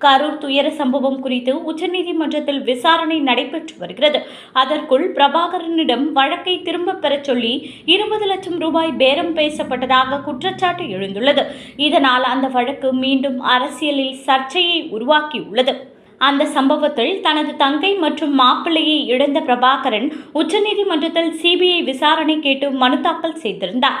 கரூர் துயர சம்பவம் குறித்து உச்சநீதிமன்றத்தில் விசாரணை நடைபெற்று வருகிறது. அதற்குள் பிரபாகரனிடம் வழக்கை திரும்பப் பெறச் சொல்லி இருபது லட்சம் ரூபாய் பேரம் பேசப்பட்டதாக குற்றச்சாட்டு எழுந்துள்ளது. இதனால் அந்த வழக்கு மீண்டும் அரசியலில் சர்ச்சையை உருவாக்கியுள்ளது. அந்த சம்பவத்தில் தனது தங்கை மற்றும் மாப்பிள்ளையை இழந்த பிரபாகரன் உச்சநீதிமன்றத்தில் சிபிஐ விசாரணை கேட்டு மனு தாக்கல் செய்திருந்தார்.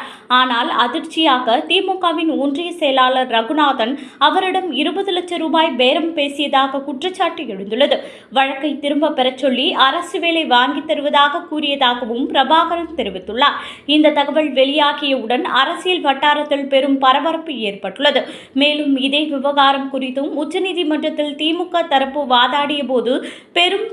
ஆனால் அதிர்ச்சியாக திமுகவின் ஒன்றிய செயலாளர் ரகுநாதன் அவரிடம் இருபது லட்சம் ரூபாய் பேரம் பேசியதாக குற்றச்சாட்டு எழுந்துள்ளது. வழக்கை திரும்ப பெறச் சொல்லி அரசு வேலை வாங்கித் தருவதாக கூறியதாகவும் பிரபாகரன் தெரிவித்துள்ளார். இந்த தகவல் வெளியாகியவுடன் அரசியல் வட்டாரத்தில் பெரும் பரபரப்பு ஏற்பட்டுள்ளது. மேலும் இதே விவகாரம் குறித்தும் உச்சநீதிமன்றத்தில் திமுக தரப்பு வாதாடிய போது பெரும்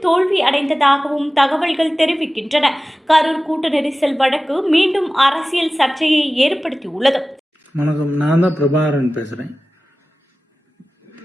தோல்வி அடைந்ததாகவும் தகவல்கள் தெரிவிக்கின்றன. கரூர் கூட்ட நெரிசல் வழக்கு மீண்டும் அரசியல் சர்ச்சையை ஏற்படுத்தியுள்ளது. வணக்கம். நான் தான் பிரபாகரன் பேசுகிறேன்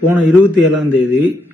போன இருபத்தி ஏழாம் தேதி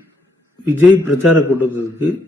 விஜய் பிரச்சார கூட்டத்துக்கு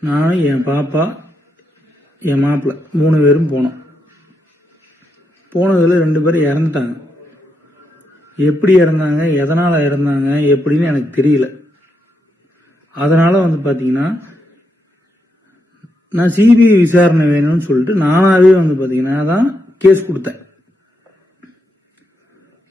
நான் என் பாப்பா என் மாப்பிள்ளை மூணு பேரும் போனோம். போனதில் ரெண்டு பேரும் இறந்துட்டாங்க. எப்படி இறந்தாங்க? எதனால் இறந்தாங்க? எப்படின்னு எனக்கு தெரியல. அதனால் வந்து பார்த்தீங்கன்னா நான் சிபிஐ விசாரணை வேணும்னு சொல்லிட்டு நானாகவே வந்து பார்த்தீங்கன்னா தான் கேஸ் கொடுத்தேன்.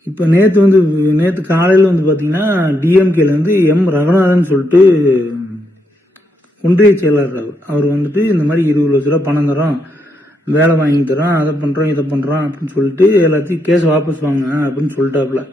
இப்போ நேற்று வந்து நேற்று காலையில் வந்து பார்த்தீங்கன்னா டிஎம்கேலேருந்து எம் ரகுநாதன் சொல்லிட்டு ஒன்றிய செயலாளர் அவர். அவர் வந்துட்டு இந்த மாதிரி இருபது லட்ச ரூபா பணம் தரோம் வேலை வாங்கி தரோம் அதை பண்ணுறோம் இதை பண்ணுறோம் அப்படின்னு சொல்லிட்டு எல்லாத்தையும் கேஸ் வாபஸ் வாங்க அப்படின்னு சொல்லிட்டாப்புல.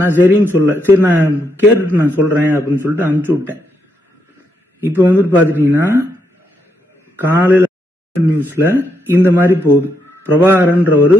நான் சரின்னு சொல்ல சரி நான் கேட்டுட்டு நான் சொல்கிறேன் அப்படின்னு சொல்லிட்டு அனுப்பிச்சி விட்டேன். இப்போ வந்துட்டு பார்த்துட்டிங்கன்னா காலையில் நியூஸில் இந்த மாதிரி போகுது. பிரபாகரன்றவர்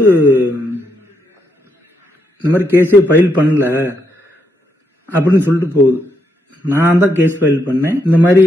இந்த மாதிரி கேஸே ஃபைல் பண்ணல அப்படின்னு சொல்லிட்டு போகுது. நான் தான் கேஸ் ஃபைல் பண்ணேன். இந்த மாதிரி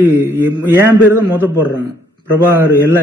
என் பேர் தான் மொத்த போடுறாங்க. பிரபாகர் எல்லா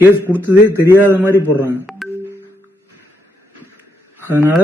கேஸ் கொடுத்ததே தெரியாத மாதிரி போடுறாங்க. அதனால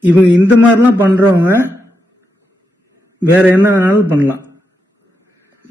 இவங்க இந்த மாதிரிலாம் பண்ணுறவங்க வேற என்ன வேணாலும் பண்ணலாம்.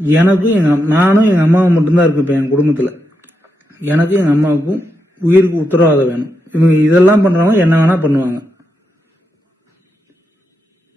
எனக்கும் எங்கள் நானும் எங்கள் அம்மாவும் மட்டும்தான் இருக்கு இப்போ என் குடும்பத்தில். எனக்கும் எங்கள் அம்மாவுக்கும் உயிருக்கு உத்தரவாதம் வேணும். இவங்க இதெல்லாம் பண்ணுறவங்க என்ன வேணால் பண்ணுவாங்க.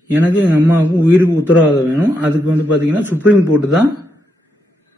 எனக்கு எங்கள் அம்மாவுக்கும் உயிருக்கு உத்தரவாதம் வேணும். அதுக்கு வந்து பார்த்தீங்கன்னா சுப்ரீம் கோர்ட்டு தான்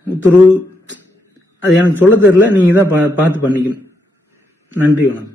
உத்தரவு. அது எனக்கு சொல்ல தெரியல. நீங்கள் தான் பா- பார்த்து பண்ணிக்கணும். நன்றி வணக்கம்.